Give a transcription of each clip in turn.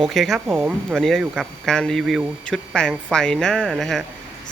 โอเคครับผม วันนี้เราอยู่กับการรีวิวชุดแปลงไฟหน้านะฮะ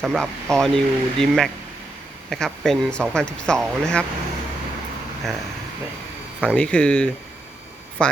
สำหรับ All New D-Max นะครับ เป็น 2012 นะครับ ฝั่งนี้คือไฟ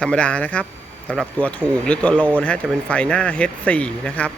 ธรรมดานะครับสำหรับตัวถูกหรือตัวโลนะฮะ จะเป็นไฟหน้า H4 นะครับ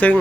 ซึ่ง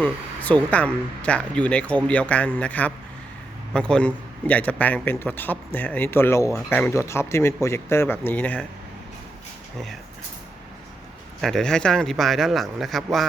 สูงต่ำจะอยู่ในโคมเดียวกันนะครับ บางคนอยากจะแปลงเป็นตัวท็อปนะฮะ อันนี้ตัวโล แปลงเป็นตัวท็อปที่เป็นโปรเจคเตอร์แบบนี้นะฮะนี่ฮะ เดี๋ยวให้ช่างอธิบายด้านหลังนะครับว่า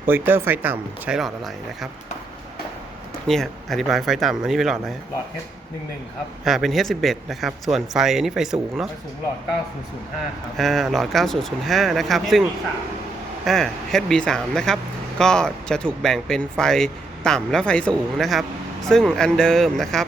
โปรเจคเตอร์ไฟต่ำใช้หลอดอะไรนะครับนี่ฮะอธิบายไฟต่ำอันนี้เป็นหลอดอะไรฮะหลอด H11 ครับอ่าเป็น H11 นะครับส่วนไฟอันนี้ไฟสูงเนาะไฟสูงหลอด 9005 ครับอ่าหลอด 9005 นะครับซึ่ง H3 อ่า HB3 นะครับก็จะถูกแบ่งเป็นไฟต่ำและไฟสูงนะครับ ซึ่งอันเดิมนะครับ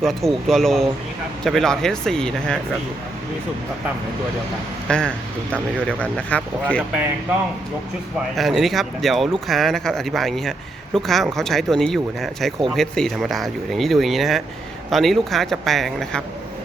ตัวถูกตัวโลนี้ครับจะเป็นหลอด H4 นะฮะแบบ4ครับ มีสูงกับต่ำในตัวเดียวกันอ่าสูงต่ำในตัวเดียวกันนะครับโอเวเคลาจะแปลงต้องยกชุดไฟอ่าอันนี้ครับเดี๋ยวลูกค้านะครับอธิบายอย่างนี้ฮะลูกค้าของเขาใช้ตัวนี้อยู่นะฮะใช้โคม H4 ธรรมดาอยู่อย่างนี้ดูอย่างนี้นะฮะตอนนี้ลูกค้าจะแปลงนะครับ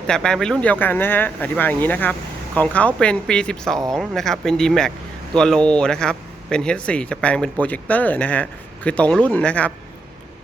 แต่แปลงเป็นรุ่นเดียวกันนะฮะอธิบายอย่างนี้นะครับของเขาเป็นปี 12นะครับเป็น D-Max ตัวโลนะครับเป็น H4 จะแปลงเป็นโปรเจคเตอร์นะฮะคือตรงรุ่นนะครับ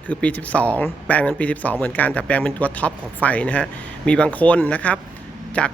คือปี 12 แปลงเป็นปี 12 เหมือนกันแต่แปลงเป็นตัวท็อปของไฟนะฮะมีบางคนนะครับจาก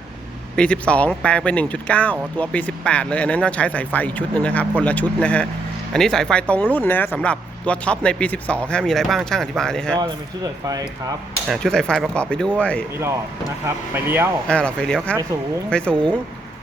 ปี 12 แปลงเป็น 1.9 ตัวปี 18 เลย อันนั้นต้องใช้สายไฟอีกชุดหนึ่งนะครับ คนละชุดนะฮะ อันนี้สายไฟตรงรุ่นนะฮะสำหรับตัวท็อปในปี 12ฮะมีอะไรบ้างช่างอธิบายเลยฮะก็จะเป็นชุดเปิดไฟครับอ่าชุดสายไฟประกอบไปด้วย มีหลอดนะครับไฟเลี้ยวอ่าหลอดไฟเลี้ยวครับไฟสูงไฟสูง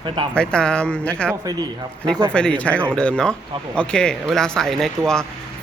ไฟต่ำไฟตามนะครับพวกไฟหลีครับอันนี้ขั้วไฟหลีใช้ของเดิมเนาะครับผมโอเค เวลาใส่ในตัว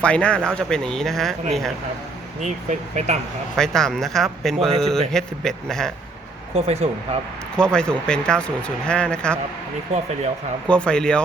ไฟหน้าแล้วจะเป็นอย่างนี้นะฮะเท่าไหร่นี่ฮะครับนี่ไฟไฟต่ำครับไฟต่ำนะครับเป็นเบอร์ขั้ว H11 นะฮะ ขั้วไฟสูงครับขั้วไฟสูงเป็น 9005 นะครับอันนี้ขั้วไฟเลี้ยวครับขั้วไฟเลี้ยว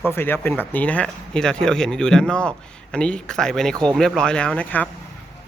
ขั้วไฟเลี้ยวเป็นแบบนี้นะฮะนี่เราที่เราเห็นอยู่ด้านนอก อันนี้ใส่ไปในโคมเรียบร้อยแล้วนะครับ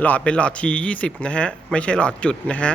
หลอดเป็นหลอด T20 นะฮะไม่ใช่หลอดจุดนะฮะ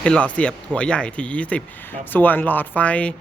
เป็นหลอดเสียบหัวใหญ่ T20 ครับส่วนหลอดไฟ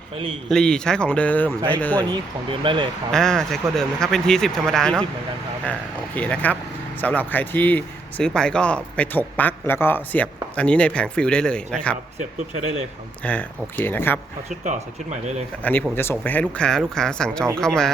ไฟหลีหลีใช้ของเดิมใช้ได้เลขั้วยนี้ของเดิมได้เลยครับอ่าใช้ขั้วเดิมนะครับเป็น T10 ธรรมดาเนาะ20เหมือนกันครับอ่าโอเคนะครับสำหรับใครที่ ซื้อไปก็ไปถกปลั๊กแล้วก็เสียบอันนี้ในแผงฟิลได้เลยนะครับใช่เสียบปุ๊บใช้ได้เลยครับอ่าโอเคนะครับพอชุดเก่าใส่ชุดใหม่ได้เลยครับอันนี้ผมจะส่งไปให้ลูกค้าลูกค้าสั่งจองเข้ามา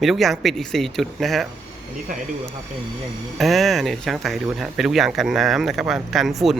มีลูกยางปิดอีก 4 จุดนะฮะอันนี้ใส่ให้ดูนะครับเป็นอย่างนี้อย่างนี้อ่าเนี่ยช่างใส่ให้ดูนะฮะเป็นลูกยางกันน้ำนะครับกันฝุ่น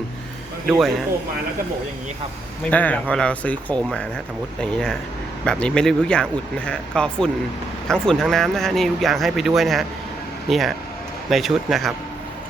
ด้วยบางทีนะซื้อโฟมมาแล้วจะโบกอย่างนี้ครับไม่มีอ่ายางพอเราซื้อโคมมานะฮะสมมติอย่างนี้นะฮะแบบนี้ไม่ได้ลูกยางอุดนะฮะก็ฝุ่นทั้งฝุ่นทั้งน้ำนะฮะนี่ลูกยางให้ไปด้วยนะฮะนี่ฮะในชุดนะครับ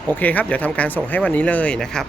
โอเคครับ เดี๋ยวทำการส่งให้วันนี้เลยนะครับ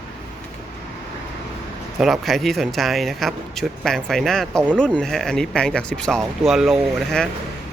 สำหรับใครที่สนใจนะครับ ชุดแปลงไฟหน้าตรงรุ่นนะฮะอันนี้แปลงจาก 12 ตัวโลนะฮะ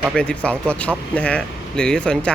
มาเป็น 12 ตัวท็อปนะฮะหรือสนใจ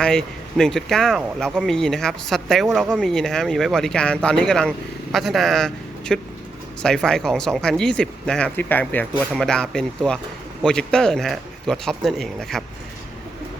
1.9 เราก็มีนะครับสเตลเราก็มีนะฮะมีไว้บริการ ตอนนี้กำลังพัฒนาชุดสายไฟของ 2020 นะครับ ที่แปลงเปลี่ยนตัวธรรมดาเป็นตัวโปรเจคเตอร์นะฮะตัวท็อปนั่นเองนะครับ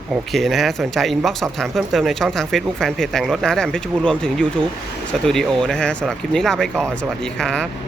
โอเคนะฮะ สนใจอินบ็อกซ์สอบถามเพิ่มเติมในช่องทาง Facebook แฟนเพจแต่งรถนะแดมเพชรบูรรวมถึง YouTube สตูดิโอนะฮะสำหรับคลิปนี้ลาไปก่อน สวัสดีครับ